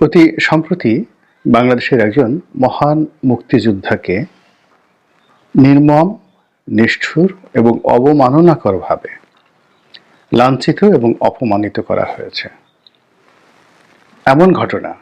অতি সম্প্রতি বাংলাদেশের একজন মহান মুক্তিযোদ্ধাকে নির্মম, নিষ্ঠুর এবং অবমাননাকরভাবে লাঞ্ছিত এবং অপমানিত করা হয়েছে। এমন ঘটনা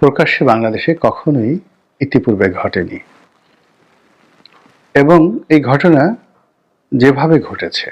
প্রকাশ্যে বাংলাদেশে কখনোই ইতিপূর্বে ঘটেনি। এবং এই ঘটনা যেভাবে ঘটেছে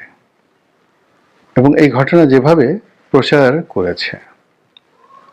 এবং এই ঘটনা যেভাবে প্রচার করেছে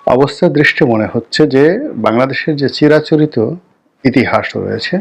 অবস্থা দৃষ্টি মনে হচ্ছে যে বাংলাদেশের যে চিরাচরিত ইতিহাস রয়েছে,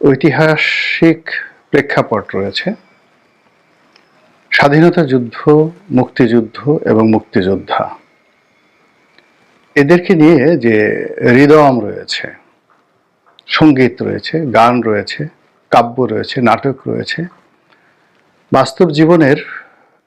ঐতিহাসিক প্রেক্ষাপট রয়েছে, স্বাধীনতা যুদ্ধ, মুক্তিযুদ্ধ এবং মুক্তিযোদ্ধা। এদেরকে নিয়ে যে হৃদয়ম রয়েছে, সংগীত রয়েছে, গান রয়েছে, কাব্য রয়েছে, নাটক রয়েছে, বাস্তব জীবনের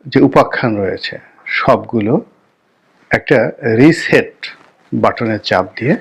যে উপাখ্যান রয়েছে, সবগুলো একটা রিসেট বাটনের চাপ দিয়ে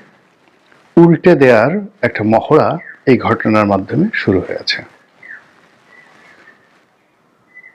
উল্টে দেওয়ার একটা মহড়া এই ঘটনার মাধ্যমে শুরু হয়েছে।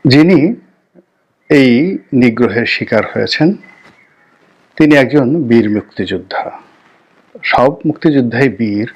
যিনি এই নিগ্রহের শিকার হয়েছেন, তিনি একজন বীর মুক্তিযোদ্ধা। সব মুক্তিযোদ্ধাই বীর,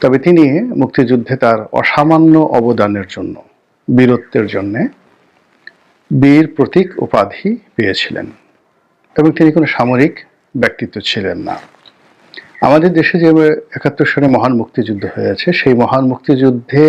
তবে তিনি মুক্তিযুদ্ধে তার অসামান্য অবদানের জন্য, বীরত্বের জন্যে বীর প্রতীক উপাধি পেয়েছিলেন। এবং তিনি কোনো সামরিক ব্যক্তিত্ব ছিলেন না। আমাদের দেশে যে একাত্তর সালে মহান মুক্তিযুদ্ধ হয়েছে সেই মহান মুক্তিযুদ্ধে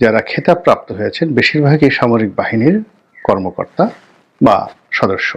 যারা খেতাব প্রাপ্ত হয়েছেন, বেশিরভাগই সামরিক বাহিনীর কর্মকর্তা বা সদস্য।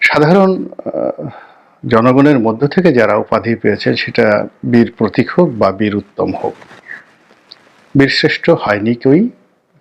সাধারণ জনগণের মধ্য থেকে যারা উপাধি পেয়েছেন, সেটা বীর প্রতীক হোক বা বীর উত্তম হোক। বীরশ্রেষ্ঠ হয়নি কেউই,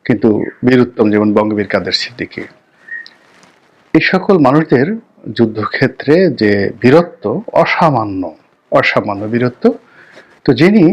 কিন্তু বীর উত্তম যেমন বঙ্গবীর কাদের সিদ্দিকী। এই সকল মানুষদের যুদ্ধক্ষেত্রে যে বীরত্ব অসামান্য অসামান্য বীরত্ব, তো যিনি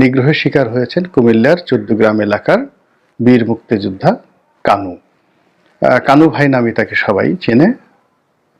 নিগ্রহের শিকার হয়েছেন কুমিল্লার চোদ্দগ্রাম এলাকার বীর মুক্তিযোদ্ধা কানু। কানু ভাই নামে তাকে সবাই চেনে।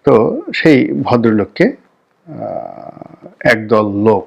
তো সেই ভদ্রলোককে একদল লোক,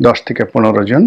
দশ থেকে পনেরো জন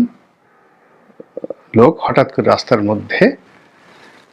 লোক হঠাৎ করে রাস্তার মধ্যে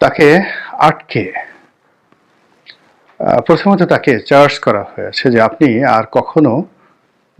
তাকে আটকে প্রথমত তাকে চার্জ করা হয়েছে যে আপনি আর কখনো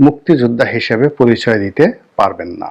মুক্তিযোদ্ধা হিসেবে পরিচয় দিতে পারবেন না।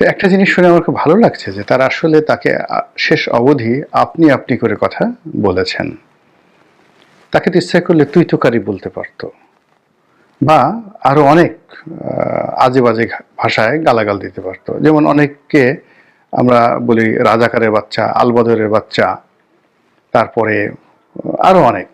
একটা জিনিস শুনে আমার খুব ভালো লাগছে যে তার আসলে তাকে শেষ অবধি আপনি আপনি করে কথা বলেছেন। তাকে তো ইচ্ছা করলে তুই তোকারি বলতে পারতো। বা আরও অনেক আজে বাজে ভাষায় গালাগাল দিতে পারতো। যেমন অনেককে আমরা বলি রাজাকারের বাচ্চা, আলবদরের বাচ্চা, তারপরে আরও অনেক।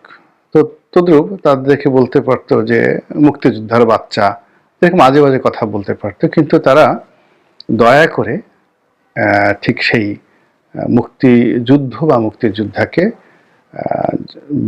তো তদ্রুপ তাদেরকে বলতে পারতো যে মুক্তিযোদ্ধার বাচ্চা এরকম মাঝে মাঝে কথা বলতে পারতো কিন্তু তারা দয়া করে ঠিক সেই মুক্তিযুদ্ধ বা মুক্তিযোদ্ধাকে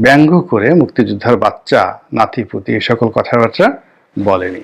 ব্যঙ্গ করে মুক্তিযোদ্ধার বাচ্চা নাতিপুতি এই সকল কথাবার্তা বলেনি।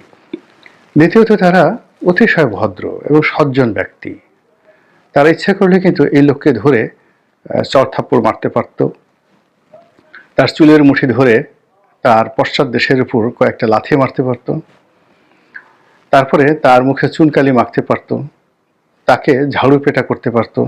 দ্বিতীয়ত তারা অতিশয় ভদ্র এবং সজ্জন ব্যক্তি। তারা ইচ্ছা করলে কিন্তু এই লোককে ধরে আহ, চড়থাপ্পড় মারতে পারতো। তার চুলের মুঠি ধরে তার পশ্চাৎ দেশের উপর কয়েকটা লাথি মারতে পারতো। তারপরে তার মুখে চুনকালি মাখতে পারতো। তাকে ঝাড়ু পেটা করতে পারতো।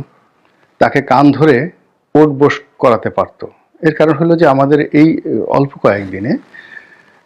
তাকে কান ধরে ওট বস করাতে পারতো। এর কারণ হলো যে আমাদের এই অল্প কয়েকদিনে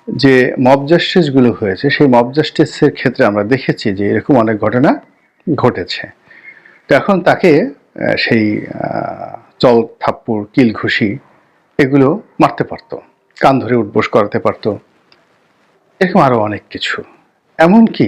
যে মব জাস্টিসগুলো হয়েছে, সেই মব জাস্টিসের ক্ষেত্রে আমরা দেখেছি যে এরকম অনেক ঘটনা ঘটেছে। তো এখন তাকে সেই চল থাপ্পড় কিল ঘুষি এগুলো মারতে পারতো, কান ধরে উঠবোস করাতে পারতো। এরকম আরও অনেক কিছু। এমনকি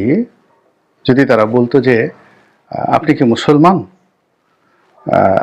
যদি তারা বলতো যে, আপনি কি মুসলমান?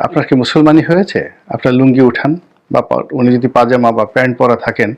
আপনার কি মুসলমানি হয়েছে? আপনার লুঙ্গি উঠান বা উনি যদি পাজামা বা প্যান্ট পরা থাকেন,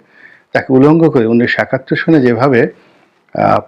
তাকে উলঙ্গ করে উনিশশো একাত্তর সনে যেভাবে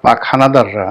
পাক হানাদাররা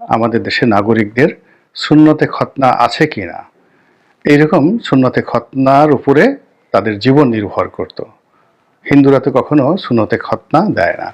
আমাদের দেশের নাগরিকদের শূন্যতে খতনা আছে কি না এইরকম শূন্যতে খতনার উপরে তাদের জীবন নির্ভর করত। হিন্দুরা তো কখনো শূন্যতে খতনা দেয় না।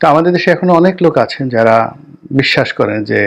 তো আমাদের দেশে এখনও অনেক লোক আছেন যারা বিশ্বাস করেন যে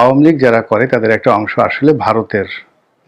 আওয়ামী লীগ যারা করে, তাদের একটা অংশ আসলে ভারতের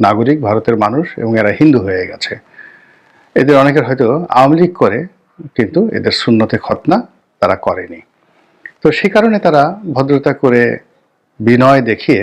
নাগরিক, ভারতের মানুষ এবং এরা হিন্দু হয়ে গেছে। এদের অনেকের হয়তো আওয়ামী লীগ করে, কিন্তু এদের শূন্যতে খতনা তারা করেনি। তো সে কারণে তারা ভদ্রতা করে বিনয় দেখিয়ে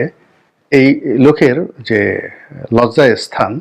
এই লোকের যে লজ্জায় স্থান,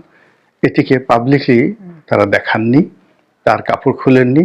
এটিকে পাবলিকলি তারা দেখাননি, তার কাপড় খুলেননি,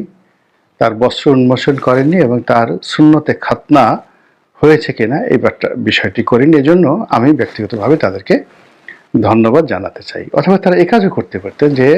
তার বস্ত্র উন্মোচন করেননি এবং তার শূন্যতে খাতনা হয়েছে কিনা এই বিষয়টি করেননি। এজন্য আমি ব্যক্তিগতভাবে তাদেরকে ধন্যবাদ জানাতে চাই। অথবা তারা এই কাজও করতে পারতেন যে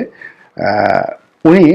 উনি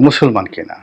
মুসলমান কিনা।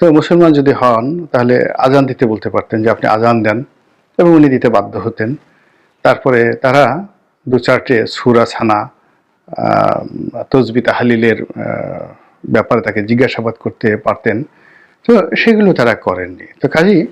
তো মুসলমান যদি হন, তাহলে আজান দিতে বলতে পারতেন যে, আপনি আজান দেন। এবং উনি দিতে বাধ্য হতেন। তারপরে তারা দু চারটে সুরা ছানা তসবি তাহালিলের ব্যাপারে তাকে জিজ্ঞাসাবাদ করতে পারতেন। তো সেগুলো তারা করেননি। তো কাজেই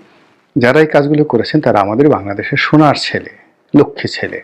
যারা এই কাজগুলো করেছেন তারা আমাদের বাংলাদেশের সোনার ছেলে, লক্ষ্মী ছেলে।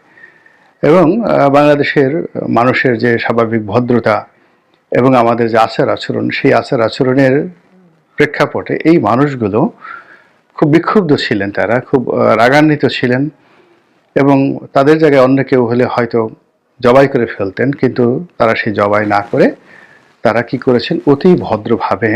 এবং বাংলাদেশের মানুষের যে স্বাভাবিক ভদ্রতা এবং আমাদের যে আচার আচরণ, সেই আচার আচরণের প্রেক্ষাপটে এই মানুষগুলো খুব বিক্ষুব্ধ ছিলেন তারা, খুব রাগান্বিত ছিলেন। এবং তাদের জায়গায় অন্য কেউ হলে হয়তো জবাই করে ফেলতেন, কিন্তু তারা সেই জবাই না করে তারা কি করেছেন? অতি ভদ্রভাবে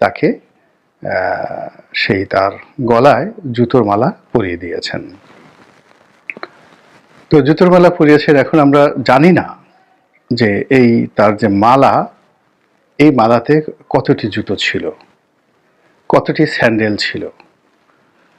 তাকে সেই তার গলায় জুতোর মালা পরিয়ে দিয়েছেন। তো জুতোর মালা পরিয়েছেন এখন আমরা জানি না যে এই তার যে মালা, এই মালাতে কতটি জুতো ছিল, কতটি স্যান্ডেল ছিল,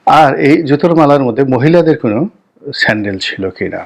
আর এই জুতোর মালার মধ্যে মহিলাদের কোনো স্যান্ডেল ছিল কিনা?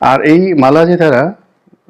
আর এই মালা যে তারা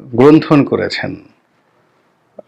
গ্রন্থন করেছেন।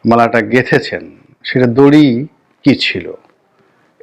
মালাটা গেঁথেছেন। সেটা দড়ি কি ছিল?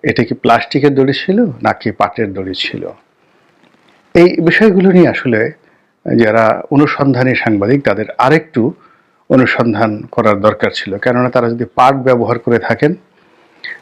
এটা কি প্লাস্টিকের দড়ি ছিল নাকি পাটের দড়ি ছিল? এই বিষয়গুলো নিয়ে আসলে যারা অনুসন্ধানী সাংবাদিক, তাদের আরেকটু অনুসন্ধান করার দরকার ছিল। কেননা তারা যদি পাট ব্যবহার করে থাকেন,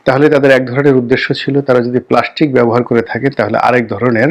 তাহলে তাদের এক ধরনের উদ্দেশ্য ছিল, তারা যদি প্লাস্টিক ব্যবহার করে থাকেন, তাহলে আরেক ধরনের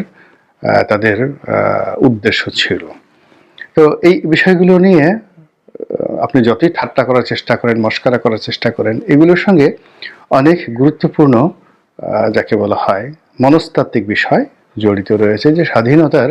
তাদের উদ্দেশ্য ছিল। তো এই বিষয়গুলো নিয়ে আপনি যতই ঠাট্টা করার চেষ্টা করেন, মস্কারা করার চেষ্টা করেন, এগুলোর সঙ্গে অনেক গুরুত্বপূর্ণ যাকে বলা হয় মনস্তাত্ত্বিক বিষয় জড়িত রয়েছে যে স্বাধীনতার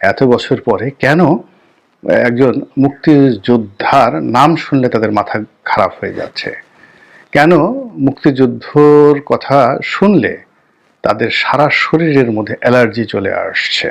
এত বছর পরে কেন একজন মুক্তিযোদ্ধার নাম শুনলে তাদের মাথা খারাপ হয়ে যাচ্ছে? কেন মুক্তিযুদ্ধর কথা শুনলে তাদের সারা শরীরের মধ্যে অ্যালার্জি চলে আসছে?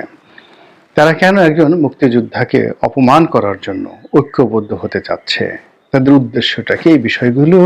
তারা কেন একজন মুক্তিযোদ্ধাকে অপমান করার জন্য ঐক্যবদ্ধ হতে চাচ্ছে? তাদের উদ্দেশ্যটা কি? এই বিষয়গুলো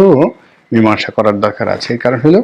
মীমাংসা করার দরকার আছে। কারণ হলো,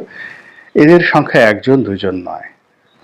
এদের সংখ্যা একজন দুজন নয়।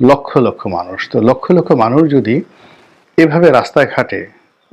লক্ষ লক্ষ মানুষ। তো লক্ষ লক্ষ মানুষ যদি এভাবে রাস্তায় ঘাটে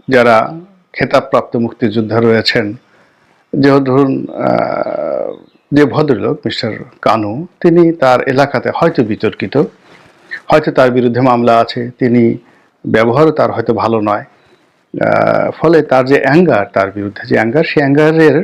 যারা খেতাবপ্রাপ্ত মুক্তিযোদ্ধা রয়েছেন, যে ধরুন যে ভদ্রলোক, মিস্টার কানু, তিনি তার এলাকাতে হয়তো বিতর্কিত, হয়তো তার বিরুদ্ধে মামলা আছে, তিনি ব্যবহারও তার হয়তো ভালো নয়। ফলে তার যে অ্যাঙ্গার তার বিরুদ্ধে যে অ্যাঙ্গার সেই অ্যাঙ্গারের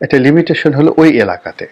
একটা লিমিটেশন হলো ওই এলাকাতে।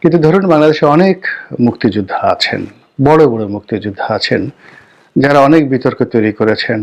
কিন্তু ধরুন বাংলাদেশে অনেক মুক্তিযোদ্ধা আছেন, বড় বড় মুক্তিযোদ্ধা আছেন, যারা অনেক বিতর্ক তৈরি করেছেন,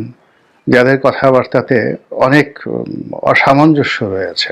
যাদের কথাবার্তাতে অনেক অসামঞ্জস্য রয়েছে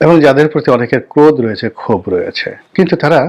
এবং যাদের প্রতি অনেকের ক্রোধ রয়েছে, ক্ষোভ রয়েছে। কিন্তু তারা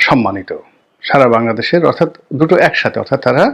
সম্মানিত। সারা বাংলাদেশের, অর্থাৎ দুটো একসাথে, অর্থাৎ তারা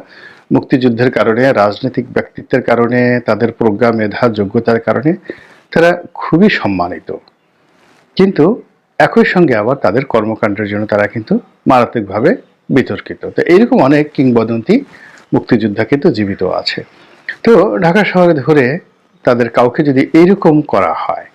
মুক্তিযুদ্ধের কারণে, রাজনৈতিক ব্যক্তিত্বের কারণে, তাদের প্রজ্ঞা, মেধা, যোগ্যতার কারণে তারা খুবই সম্মানিত। কিন্তু একই সঙ্গে আবার তাদের কর্মকাণ্ডের জন্য তারা কিন্তু মারাত্মকভাবে বিতর্কিত। তো এইরকম অনেক কিংবদন্তি মুক্তিযোদ্ধা কিন্তু জীবিত আছে। তো ঢাকা শহরে ধরে তাদের কাউকে যদি এইরকম করা হয়,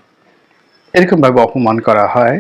এরকমভাবে অপমান করা হয়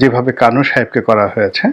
যেভাবে কানু সাহেবকে করা হয়েছে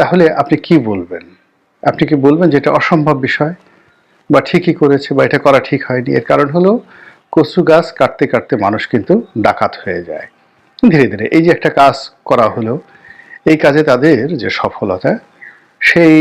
তাহলে আপনি কি বলবেন? আপনি কি বলবেন যে এটা অসম্ভব বিষয়? বা ঠিকই করেছে বা এটা করা ঠিক হয়নি? এর কারণ হলো কচু গাছ কাটতে কাটতে মানুষ কিন্তু ডাকাত হয়ে যায়। ধীরে ধীরে এই যে একটা কাজ করা হলো, এই কাজে তাদের যে সফলতা, সেই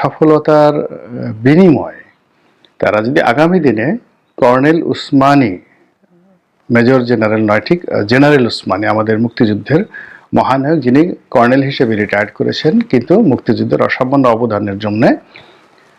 সফলতার বিনিময়ে তারা যদি আগামী দিনে কর্নেল উসমানী, মেজর জেনারেল নয়, ঠিক জেনারেল উসমানী, আমাদের মুক্তিযুদ্ধের মহানায়ক যিনি কর্নেল হিসেবে রিটায়ার্ড করেছেন, কিন্তু মুক্তিযুদ্ধের অসামান্য অবদানের জন্য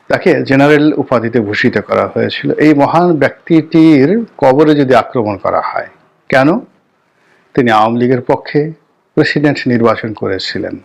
তাকে জেনারেল উপাধিতে ভূষিত করা হয়েছিল। এই মহান ব্যক্তিটির কবরে যদি আক্রমণ করা হয়, কেন? তিনি আওয়ামী লীগের পক্ষে প্রেসিডেন্ট নির্বাচন করেছিলেন।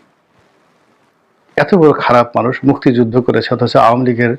এত বড় খারাপ মানুষ মুক্তিযুদ্ধ করেছে, অথচ আওয়ামী লীগের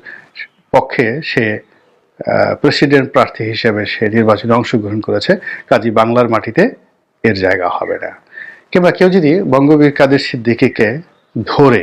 পক্ষে সে প্রেসিডেন্ট প্রার্থী হিসেবে সে নির্বাচনে অংশগ্রহণ করেছে কাজী বাংলার মাটিতে এর জায়গা হবে না। কিংবা কেউ যদি বঙ্গবীর কাদের সিদ্দিকীকে ধরে,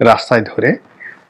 রাস্তায় ধরে,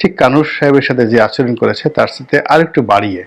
ঠিক কানুর সাহেবের সাথে যে আচরণ করেছে, তার সাথে আরেকটু বাড়িয়ে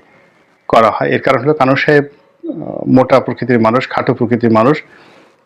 করা হয়। এর কারণ হলো কানুর সাহেব মোটা প্রকৃতির মানুষ, খাটো প্রকৃতির মানুষ।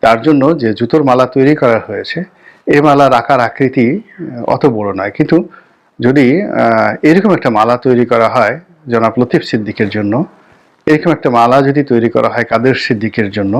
তার জন্য যে জুতোর মালা তৈরি করা হয়েছে এই মালার আকার আকৃতি অত বড় নয়। কিন্তু যদি এরকম একটা মালা তৈরি করা হয় জনাব লতিফ সিদ্দিকের জন্য, এরকম একটা মালা যদি তৈরি করা হয় কাদের সিদ্দিকের জন্য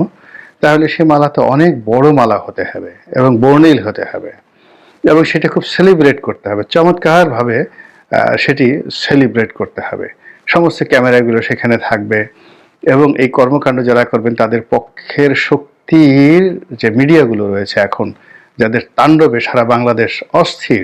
তাহলে সে মালা তো অনেক বড় মালা হতে হবে এবং বর্ণিল হতে হবে এবং সেটা খুব সেলিব্রেট করতে হবে। চমৎকারভাবে সেটি সেলিব্রেট করতে হবে। সমস্ত ক্যামেরাগুলো সেখানে থাকবে এবং এই কর্মকাণ্ড যারা করবেন, তাদের পক্ষের শক্তির যে মিডিয়াগুলো রয়েছে এখন, যাদের তাণ্ডবে সারা বাংলাদেশ অস্থির,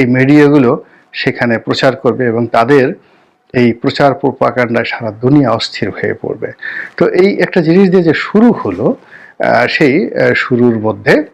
এই মিডিয়াগুলো সেখানে প্রচার করবে এবং তাদের এই প্রচার প্রপাকাণ্ডায় সারা দুনিয়া অস্থির হয়ে পড়বে। তো এই একটা জিনিস দিয়ে যে শুরু হলো সেই শুরুর মধ্যে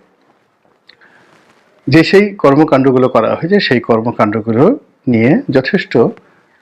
যে সেই কর্মকাণ্ডগুলো করা হয়েছে, সেই কর্মকাণ্ডগুলো নিয়ে যথেষ্ট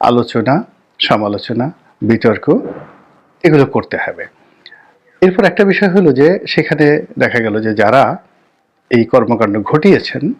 আলোচনা, সমালোচনা, বিতর্ক এগুলো করতে হবে। এরপর একটা বিষয় হলো যে, সেখানে দেখা গেল যে যারা এই কর্মকাণ্ড ঘটিয়েছেন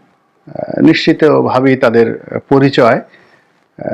নিশ্চিতভাবেই তাদের পরিচয়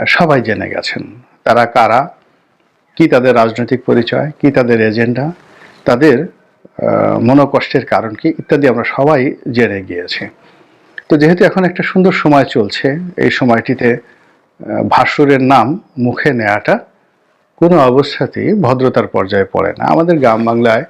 সবাই জেনে গেছেন। তারা কারা? কি তাদের রাজনৈতিক পরিচয়? কি তাদের এজেন্ডা? তাদের মনোকষ্টের কারণ কি ইত্যাদি আমরা সবাই জেনে গিয়েছি। তো যেহেতু এখন একটা সুন্দর সময় চলছে এই সময়টিতে আহ, ভাস্বরের নাম মুখে নেওয়াটা কোনো অবস্থাতেই ভদ্রতার পর্যায়ে পড়ে না। আমাদের গ্রাম বাংলায়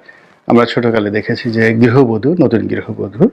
আমরা ছোটোকালে দেখেছি যে গৃহবধূ নতুন গৃহবধূ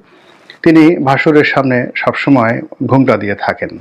তিনি ভাস্বরের সামনে সবসময় ঘুমটা দিয়ে থাকেন।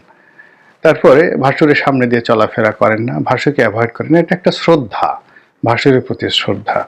তারপরে ভাস্বরের সামনে দিয়ে চলাফেরা করেন না ভাষ্যকে অ্যাভয়েড করেন এটা একটা শ্রদ্ধা। ভাস্বরের প্রতি শ্রদ্ধা।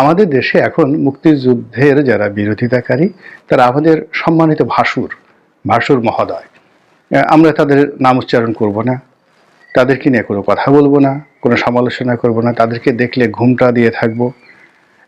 আমাদের দেশে এখন মুক্তিযুদ্ধের যারা বিরোধিতাকারী, তারা আমাদের সম্মানিত ভাসুর ভাসুর মহোদয়। আমরা তাদের নাম উচ্চারণ করব না। তাদেরকে নিয়ে কোনো কথা বলব না, কোনো সমালোচনা করব না। তাদেরকে দেখলে ঘুমটা দিয়ে থাকব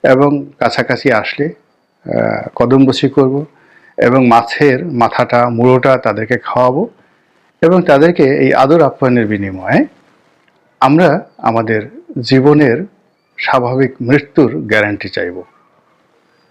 এবং কাছাকাছি আসলে কদমবসি করব এবং মাছের মাথাটা, মুড়োটা তাদেরকে খাওয়াবো এবং তাদেরকে এই আদর আপ্যায়নের বিনিময়ে আমরা আমাদের জীবনের স্বাভাবিক মৃত্যুর গ্যারান্টি চাইব।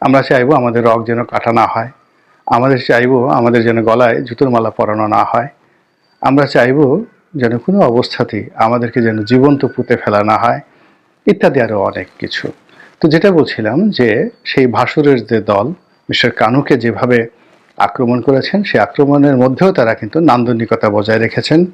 আমরা চাইব আমাদের রক যেন কাটা না হয়। আমাদের চাইব আমাদের যেন গলায় জুতোর মালা পরানো না হয়। আমরা চাইব যেন কোনো অবস্থাতেই আমাদেরকে যেন জীবন্ত পুঁতে ফেলা না হয়, ইত্যাদি আরও অনেক কিছু। তো যেটা বলছিলাম যে সেই ভাসুরের যে দল, মিস্টার কানুকে যেভাবে আক্রমণ করেছেন, সেই আক্রমণের মধ্যেও তারা কিন্তু নান্দনিকতা বজায় রেখেছেন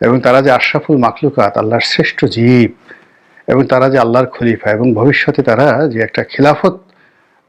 এবং তারা যে আশরাফুল মাকলুকাত, আল্লাহর শ্রেষ্ঠ জীব এবং তারা যে আল্লাহর খলিফা এবং ভবিষ্যতে তারা যে একটা খিলাফত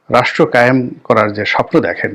রাষ্ট্র কায়েম করার যে স্বপ্ন দেখেন,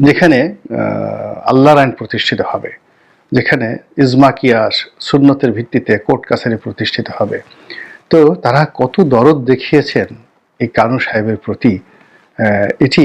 যেখানে আল্লাহর আইন প্রতিষ্ঠিত হবে, যেখানে ইজমা কিয়াস সুন্নতের ভিত্তিতে কোর্ট কাছারি প্রতিষ্ঠিত হবে। তো তারা কত দরদ দেখিয়েছেন এই কানু সাহেবের প্রতি এটি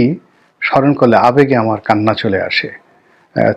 স্মরণ করলে আবেগে আমার কান্না চলে আসে।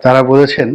তারা বলেছেন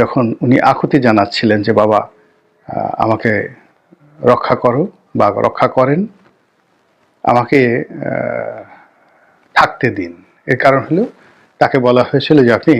যখন উনি আকুতি জানাচ্ছিলেন যে, বাবা আমাকে রক্ষা করো বা রক্ষা করেন, আমাকে থাকতে দিন। এর কারণ হলো, তাকে বলা হয়েছিল যে আপনি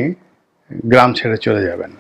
গ্রাম ছেড়ে চলে যাবেন।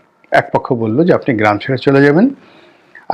এক পক্ষ বলল যে আপনি গ্রাম ছেড়ে চলে যাবেন।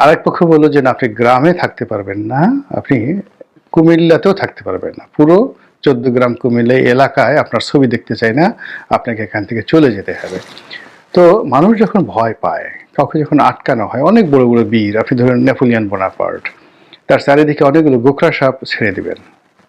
আরেক পক্ষ বলল যে না, আপনি গ্রামে থাকতে পারবেন না, আপনি কুমিল্লাতেও থাকতে পারবেন না। পুরো চোদ্দ গ্রাম কুমিল্লা এলাকায় আপনার ছবি দেখতে চাই না, আপনাকে এখান থেকে চলে যেতে হবে। তো মানুষ যখন ভয় পায়, কাউকে যখন আটকানো হয়, অনেক বড় বড় বীর, আপনি ধরেন নেপোলিয়ান বোনাপার্ট, তার চারিদিকে অনেকগুলো গোখরা সাপ ছেড়ে দিবেন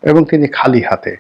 এবং তিনি খালি হাতে।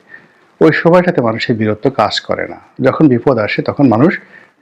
ওই সময়টাতে মানুষের বীরত্ব কাজ করে না। যখন বিপদ আসে, তখন মানুষ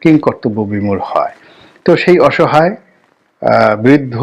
কিং কর্তব্য বিমূল হয়। তো সেই অসহায় বৃদ্ধ,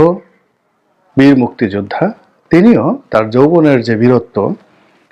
বীর মুক্তিযোদ্ধা, তিনিও তার যৌবনের যে বীরত্ব,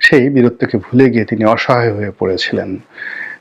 সেই বীরত্বকে ভুলে গিয়ে তিনি অসহায় হয়ে পড়েছিলেন।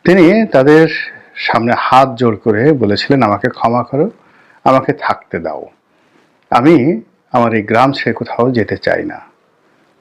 তিনি তাদের সামনে হাত জোড় করে বলেছিলেন, আমাকে ক্ষমা করো, আমাকে থাকতে দাও। আমি আমার এই গ্রাম ছেড়ে কোথাও যেতে চাই না।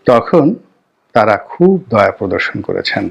তখন তারা খুব দয়া প্রদর্শন করেছেন।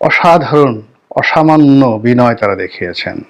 অসাধারণ, অসামান্য বিনয় তারা দেখিয়েছেন।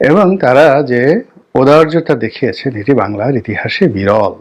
এবং তারা যে ঔদার্যতা দেখিয়েছেন, এটি বাংলার ইতিহাসে বিরল,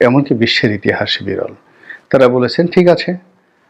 এমনকি বিশ্বের ইতিহাসে বিরল। তারা বলেছেন, ঠিক আছে,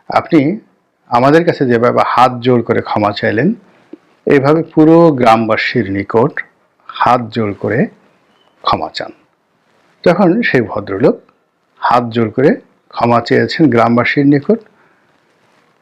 আপনি আমাদের কাছে যেভাবে হাত জোড় করে ক্ষমা চাইলেন এভাবে পুরো গ্রামবাসীর নিকট হাত জোড় করে ক্ষমা চান। তখন সেই ভদ্রলোক হাত জোড় করে ক্ষমা চেয়েছেন গ্রামবাসীর নিকট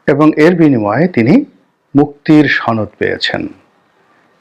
এবং এর বিনিময়ে তিনি মুক্তির সনদ পেয়েছেন।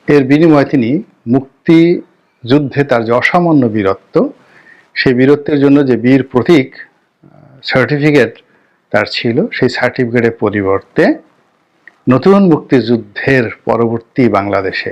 এর বিনিময়ে তিনি মুক্তি যুদ্ধে তার যে অসামান্য বীরত্ব, সেই বীরত্বের জন্য যে বীর প্রতীক সার্টিফিকেট তার ছিল সেই সার্টিফিকেটের পরিবর্তে নতুন মুক্তিযুদ্ধের পরবর্তী বাংলাদেশে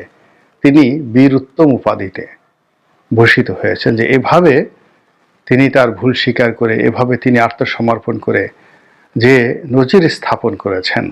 তিনি বীর উত্তম উপাধিতে ভূষিত হয়েছেন যে এভাবে তিনি তার ভুল স্বীকার করে, এভাবে তিনি আত্মসমর্পণ করে যে নজির স্থাপন করেছেন,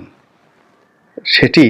সেটি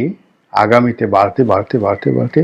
আগামীতে বাড়তে বাড়তে বাড়তে বাড়তে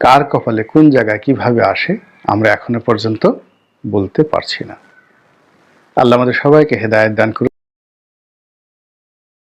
কার কপালে কোন জায়গায় কীভাবে আসে আমরা এখনও পর্যন্ত বলতে পারছি না। আল্লাহ আমাদের সবাইকে হেদায়ত দান করুন